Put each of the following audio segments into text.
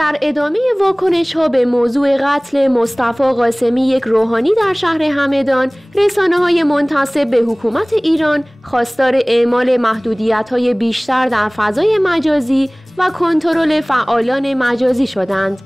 در ادامه واکنش ها به موضوع قتل مصطفی قاسمی یک روحانی در شهر همدان رسانه های منتصب به حکومت ایران خواستار اعمال محدودیت های بیشتر در فضای مجازی و کنترل فعالان مجازی شدند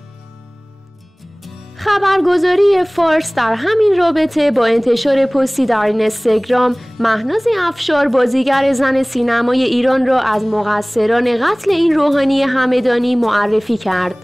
خبرگزاری فارس در همین رابطه با انتشار پستی در اینستاگرام مهناز افشار بازیگر زن سینمای ایران را از مقصران قتل این روحانی همدانی معرفی کرد.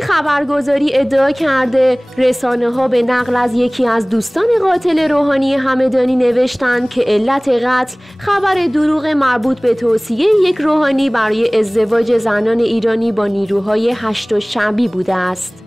این خبرگزاری ادعا کرده رسانه ها به نقل از یکی از دوستان قاتل روحانی همدانی نوشتند که علت قتل خبر دروغ مربوط به توصیه یک روحانی برای ازدواج زنان ایرانی با نیروهای هشت و شنبی بوده است.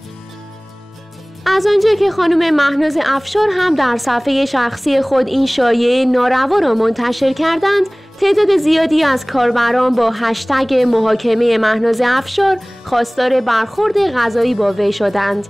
از آنجا که خانم مهناز افشار هم در صفحه شخصی خود این شایعه ناروا را منتشر کردند تعداد زیادی از کاربران با هشتگ محاکمه مهناز افشار خواستار برخورد غذایی با وی شدند.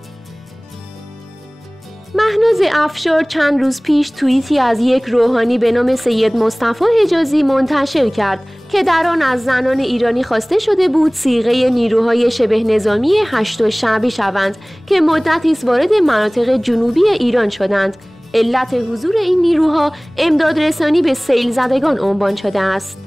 مهناز افشار چند روز پیش توییتی از یک روحانی به نام سید مصطفی حجازی منتشر کرد که در آن از زنان ایرانی خواسته شده بود سیغه نیروهای شبه نظامی هشت و شعبی شوند که مدتی وارد مناطق جنوبی ایران شدند. علت حضور این نیروها امداد رسانی به سیل زدگان عنوان شده است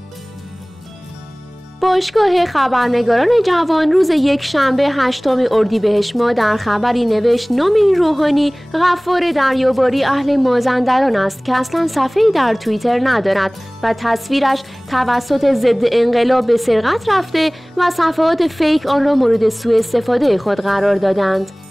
باشگاه خبرنگاران جوان روز یک شنبه هشتم اردیبهشت ما در خبری نوشت نام این روحانی غفار دریاباری اهل مازندران است که اصلا صفحه‌ای در توییتر ندارد و تصویرش توسط ضد انقلاب به سرقت رفته و صفحات فیک آن را مورد سوء استفاده خود قرار دادند.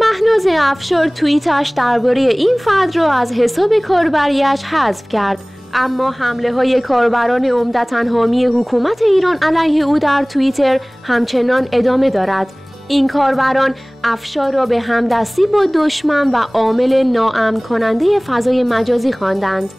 مهناز افشار توییتش درباره این فرد را از حساب کاربریش حذف کرد اما حمله های کاربران عمدتا حامی حکومت ایران علیه او در توییتر همچنان ادامه دارد این کاربران افشار را به همدستی با دشمن و عامل ناامن کننده فضای مجازی خواندند.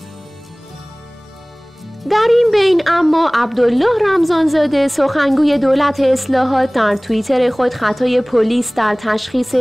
در این بین اما عبدالله رمزانزاده سخنگوی دولت اصلاحات در توییتر خود خطای پلیس در تشخیص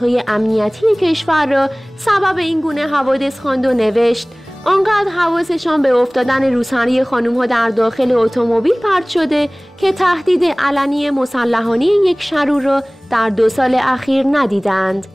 های امنیتی کشور را سبب این گونه حوادث خواند و نوشت آنقدر حواسشان به افتادن روسری خانم ها در داخل اتومبیل پرت شده که تهدید علنی مسلحانه یک شرور را در دو سال اخیر ندیدند.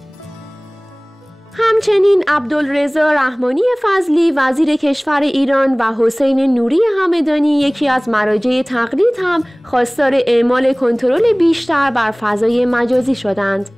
همچنین عبدالرضا رحمانی فضلی وزیر کشور ایران و حسین نوری همدانی یکی از مراجع تقلید هم خواستار اعمال کنترل بیشتر بر فضای مجازی شدند.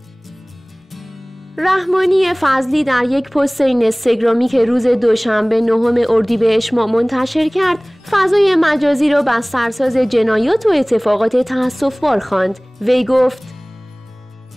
رحمانی فضلی در یک پست اینستاگرامی که روز دوشنبه نهم اردیبهشت ما منتشر کرد فضای مجازی را بر سرساز جنایات و اتفاقات تاسفبار خواند وی گفت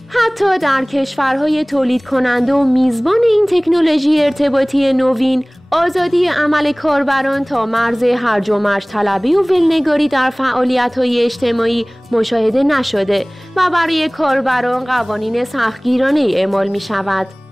حتی در کشورهای تولید کننده و میزبان این تکنولوژی ارتباطی نوین آزادی عمل کاربران تا مرز هرج و مرج طلبی و ولنگاری در فعالیت های اجتماعی مشاهده نشده و برای کاربران قوانین سختگیرانه اعمال می شود.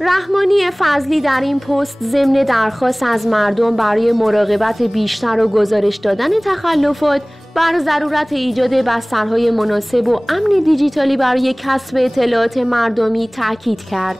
رحمانی فضلی در این پست ضمن درخواست از مردم برای مراقبت بیشتر و گزارش دادن تخلفات بر ضرورت ایجاد بسترهای مناسب و امن دیجیتالی برای کسب اطلاعات مردمی تاکید کرد.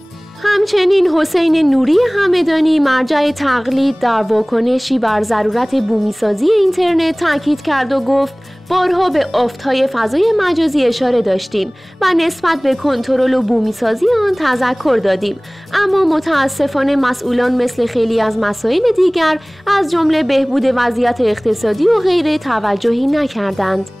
همچنین حسین نوری همدانی مرجع تقلید در واکنشی بر ضرورت بومیسازی اینترنت تاکید کرد و گفت بارها به آفتهای فضای مجازی اشاره داشتیم و نسبت به کنترل و بومیسازی آن تذکر دادیم. اما متاسفانه مسئولان مثل خیلی از مسائل دیگر از جمله بهبود وضعیت اقتصادی و غیره توجهی نکردند.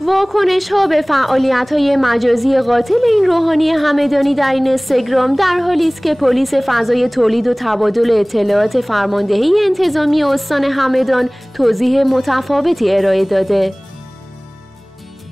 واکنش ها به فعالیت های مجازی قاتل این روحانی همدانی در این استگرام در حالی است که پلیس فضای تولید و تبادل اطلاعات فرماندهی انتظامی استان همدان توضیح متفاوتی ارائه داده.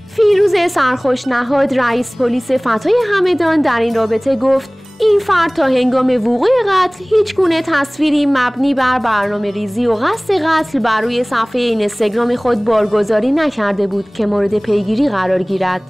فیروز سرخوش نهاد رئیس پلیس فتای همدان در این رابطه گفت این فرد تا هنگام وقوع قتل هیچ گونه تصویری مبنی بر برنامه ریزی و قصد قتل بر روی صفحه اینستاگرام خود بارگذاری نکرده بود که مورد پیگیری قرار گیرد.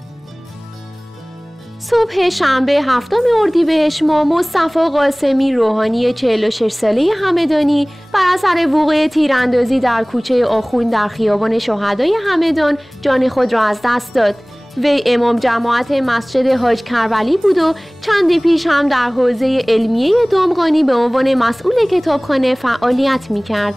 صبح شنبه هفتم اردیبهشت ما مصطفی قاسمی روحانی 46 ساله همدانی بر اثر وقوع تیراندازی در کوچه آخون در خیابان شهدای همدان جان خود را از دست داد وی امام جماعت مسجد حاج کربلی بود و چندی پیش هم در حوزه علمیه دامغانی به عنوان مسئول کتابخانه فعالیت می کرد.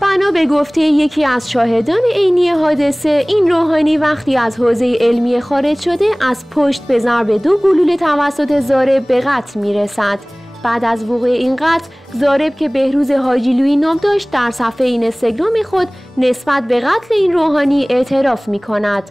بنا به گفته یکی از شاهدان عینی حادثه این روحانی وقتی از حوزه علمی خارج شده از پشت به ضرب دو گلوله توسط زارب به قتل می‌رسد بعد از وقوع این قتل زارب که بهروز حاجیلوی نام داشت در صفحه این اینستاگرام خود نسبت به قتل این روحانی اعتراف می کند.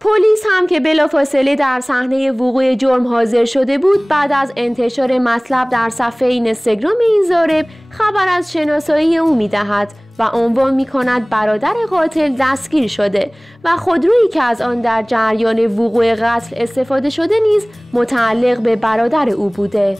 پلیس هم که بلافاصله در صحنه وقوع جرم حاضر شده بود بعد از انتشار مطلب در صفحه اینستاگرام این زارب خبر از شناسایی او می دهد و عنوان می کند برادر قاتل دستگیر شده و خودرویی که از آن در جریان وقوع قتل استفاده شده نیز متعلق به برادر او بوده.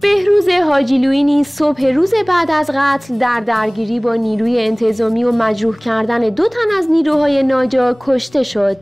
بهروز حاجیلوی نیز صبح روز بعد از قتل در درگیری با نیروی انتظامی و مجروح کردن دو تن از نیروهای ناجا کشته شد.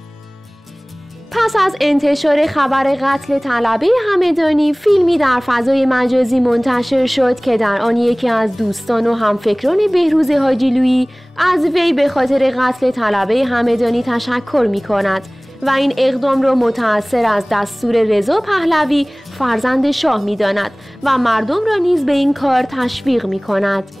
پس از انتشار خبر قتل طلبه همدانی فیلمی در فضای مجازی منتشر شد که در آن یکی از دوستان و همفکران بهروز حاجیلویی از وی به خاطر قتل طلبه همدانی تشکر می کند و این اقدام را متأثر از دستور رضا پهلوی فرزند شاه می داند و مردم را نیز به این کار تشویق می کند.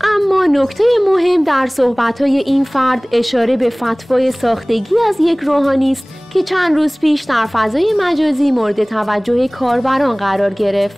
اما نکته مهم در صحبتهای این فرد اشاره به فتوای ساختگی از یک روحانی است که چند روز پیش در فضای مجازی مورد توجه کاربران قرار گرفت.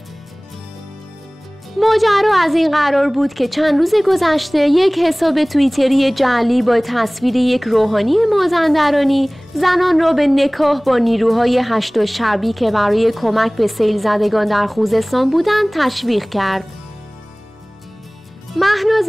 ماجرا از این قرار بود که چند روز گذشته یک حساب توییتری جعلی با تصویر یک روحانی مازندرانی زنان را به نکاح با نیروهای هشت و شبی که برای کمک به سیل زدگان در خوزستان بودند تشویق کرد.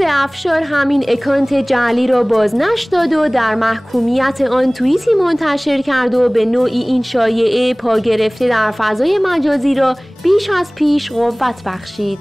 افشار همین اکانت جعلی را بازنش داد و در محکومیت آن توییتی منتشر کرد و به نوعی این شایعه پا گرفته در فضای مجازی را بیش از پیش قوت بخشید.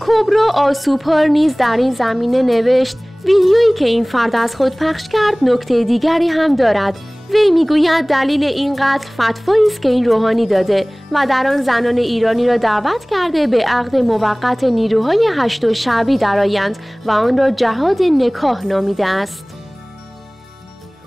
کبرا آسوپار نیز در این زمینه نوشت ویدیویی که این فرد از خود پخش کرد نکته دیگری هم دارد وی می‌گوید دلیل این قتل فتوایی است که این روحانی داده و در آن زنان ایرانی را دعوت کرده به عقد موقت نیروهای هشت و شعبی درآیند و آن را جهاد نکاح نامیده است.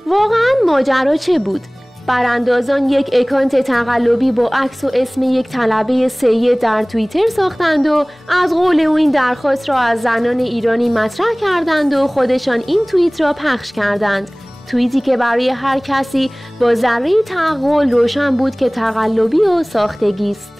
واقعا ماجرا چه بود؟ براندازان یک اکانت تقلبی با عکس و اسم یک طلبه سید در توییتر ساختند و از قول او این درخواست را از زنان ایرانی مطرح کردند و خودشان این توییت را پخش کردند. توییتی که برای هر کسی با ذره تعقل روشن بود که تقلبی و ساختگی است.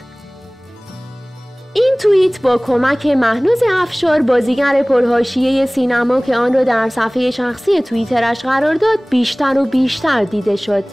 این توییت با کمک مهنوز افشار بازیگر پرهاشیه سینما که آن را در صفحه شخصی توییترش قرار داد بیشتر و بیشتر دیده شد.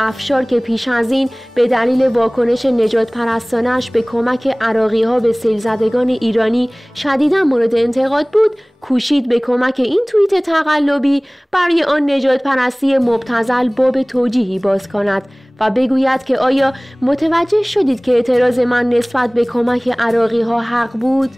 افشار که پیش از این به دلیل واکنش نجات پرستانش به کمک عراقی ها به سیلزدگان ایرانی شدیدا مورد انتقاد بود کوشید به کمک این توییت تقلبی برای آن نجات پرستی مبتزل باب توجیهی باز کند و بگوید که آیا متوجه شدید که اعتراض من نسبت به کمک عراقی ها حق بود؟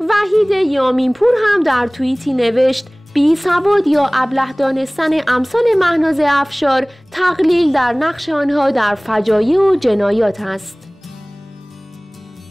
وحید یامینپور هم در توییتی نوشت بی سواد یا ابله دانستن امثال مهناز افشار تقلیل در نقش آنها در فجایع و جنایات است.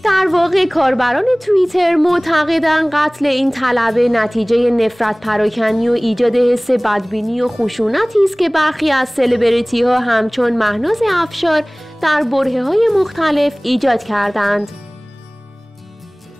در واقع کاربران توییتر معتقدند قتل این طلبه نتیجه نفرت پراکنی و ایجاد حس بدبینی و خشونتی است که برخی از سلبریتی ها همچون مهناز افشار در بره های مختلف ایجاد کردند.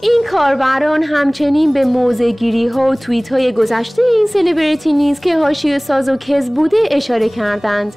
این کاربران همچنین به موزگیری ها و توییت های گذشته این سلبریتی نیز که هاشی ساز و کز بوده اشاره کردند.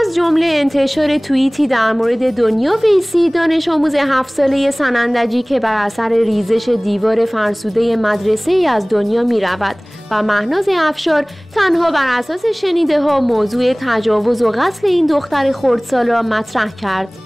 از جمله انتشار توییتی در مورد دنیا ویسی دانش آموز هفت ساله سنندجی که بر اثر ریزش دیوار فرسوده مدرسه ای از دنیا می رود و مهناز افشار تنها بر اساس شنیده ها موضوع تجاوز و قتل این دختر خردسال را مطرح کرد.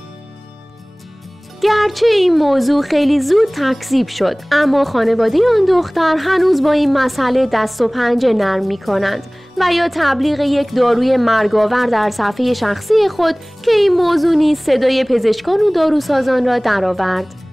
گرچه این موضوع خیلی زود تکذیب شد اما خانواده آن دختر هنوز با این مسئله دست و پنجه نرم می کنند و یا تبلیغ یک داروی مرگاور در صفحه شخصی خود که این موضوع نیز صدای پزشکان و داروسازان را درآورد.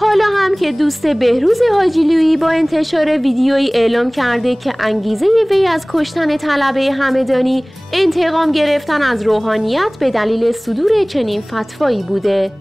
حالا هم که دوست بهروز حاجیلویی با انتشار ویدیویی اعلام کرده که انگیزه وی از کشتن طلبه همدانی انتقام گرفتن از روحانیت به دلیل صدور چنین فتوایی بوده.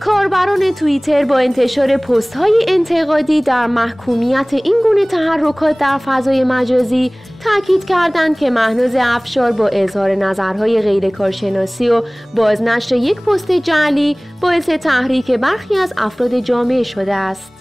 کاربران توییتر با انتشار پست های انتقادی در محکومیت این گونه تحرکات در فضای مجازی تاکید کردند که مهناز افشار با اظهار نظرهای غیر کارشناسی و بازنشر یک پست جعلی باعث تحریک برخی از افراد جامعه شده است.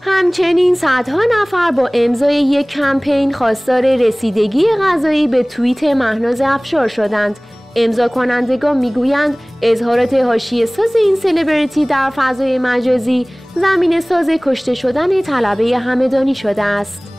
همچنین صدها نفر با امضای یک کمپین خواستار رسیدگی غذایی به توییت مهناز افشار شدند امضا کنندگان می‌گویند اظهارات حاشیه ساز این سلبریتی در فضای مجازی زمین ساز کشته شدن طلبه همدانی شده است